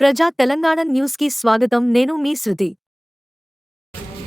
ప్రజా తెలంగాణ న్యూస్కి స్వాగతం. నేను మీ శృతి.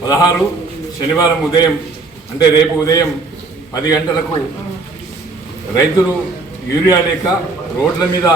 పదహారు శనివారం ఉదయం అంటే రేపు ఉదయం పది గంటలకు రైతులు యూరియా లేక రోడ్ల మీద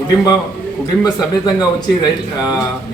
కుటుంబ కుటుంబ సమేతంగా వచ్చి రై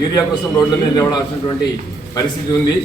యూరియా కోసం రోడ్ల మీద నిలబడాల్సినటువంటి పరిస్థితి ఉంది.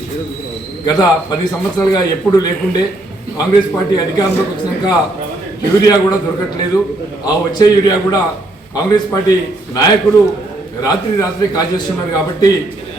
గత పది సంవత్సరాలుగా ఎప్పుడు లేకుండే కాంగ్రెస్ పార్టీ అధికారంలోకి వచ్చినాక యూరియా కూడా దొరకట్లేదు. ఆ వచ్చే యూరియా కూడా కాంగ్రెస్ పార్టీ నాయకులు రాత్రి రాత్రి కాజేస్తున్నారు కాబట్టి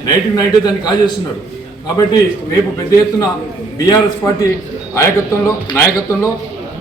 నైట్ నైట్ దాన్ని కాజేస్తున్నారు. కాబట్టి రేపు పెద్ద ఎత్తున బీఆర్ఎస్ పార్టీ నాయకత్వంలో నాయకత్వంలో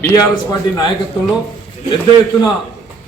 బీఆర్ఎస్ పార్టీ నాయకత్వంలో పెద్ద ఎత్తున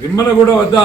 రిమ్మనగూడ వద్ద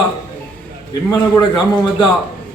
రిమ్మనగూడ గ్రామం వద్ద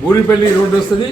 బూరిపల్లి రోడ్డు వస్తుంది.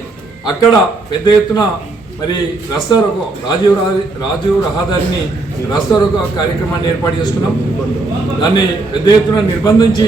అక్కడ పెద్ద ఎత్తున మరి రస్తారోకో రాజీవ్ రాజీవ్ రహదారిని రస్తారోకో కార్యక్రమాన్ని ఏర్పాటు చేసుకున్నాం. దాన్ని పెద్ద ఎత్తున నిర్బంధించి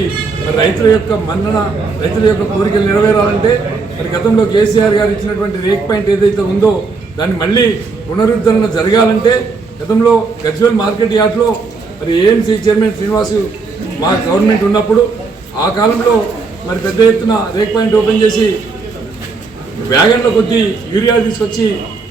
రైతుల యొక్క మన్నన రైతుల యొక్క కోరికలు నెరవేరాలంటే మరి గతంలో కేసీఆర్ గారు ఇచ్చినటువంటి రేక్ పాయింట్ ఏదైతే ఉందో దాన్ని మళ్ళీ పునరుద్ధరణ జరగాలంటే గతంలో గజ్వల్ మార్కెట్ యార్డ్లో మరి ఏఎంసీ చైర్మన్ శ్రీనివాసు మా గవర్నమెంట్ ఉన్నప్పుడు ఆ కాలంలో మరి పెద్ద ఎత్తున రేక్ పాయింట్ ఓపెన్ చేసి వ్యాగన్ల కొద్దీ యూరియా తీసుకొచ్చి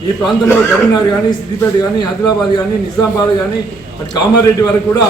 ఈ ప్రాంతంలో కరీంనగర్ కానీ సిద్దిపేట కానీ ఆదిలాబాద్ కానీ నిజామాబాద్ కానీ అటు కామారెడ్డి వరకు కూడా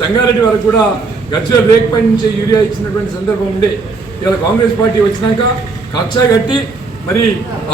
సంగారెడ్డి వరకు కూడా గచ్చిన రేక్ పై నుంచి యూరియా ఇచ్చినటువంటి సందర్భం ఉండే. ఇలా కాంగ్రెస్ పార్టీ వచ్చినాక కక్ష కట్టి మరి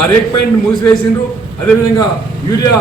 ఆ రేక్ పైన మూసివేసిండ్రు. అదేవిధంగా యూరియా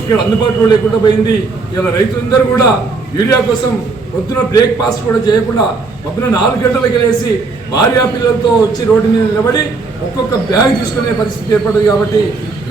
ఇక్కడ అందుబాటులో లేకుండా పోయింది. ఇలా రైతులందరూ కూడా యూరియా కోసం పొద్దున బ్రేక్ఫాస్ట్ కూడా చేయకుండా పొద్దున నాలుగు గంటలకు వెళ్ళేసి భార్యా పిల్లలతో వచ్చి రోడ్డు మీద నిలబడి ఒక్కొక్క బ్యాగ్ తీసుకునే పరిస్థితి ఏర్పడింది కాబట్టి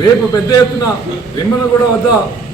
రేపు పెద్ద ఎత్తున కూడా వద్ద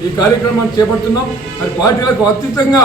ఈ కార్యక్రమాన్ని చేపడుతున్నాం. మరి పార్టీలకు అతీతంగా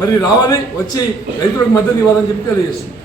మరి రావాలి వచ్చి రైతులకు మద్దతు ఇవ్వాలని చెప్పి తెలియజేస్తున్నాం.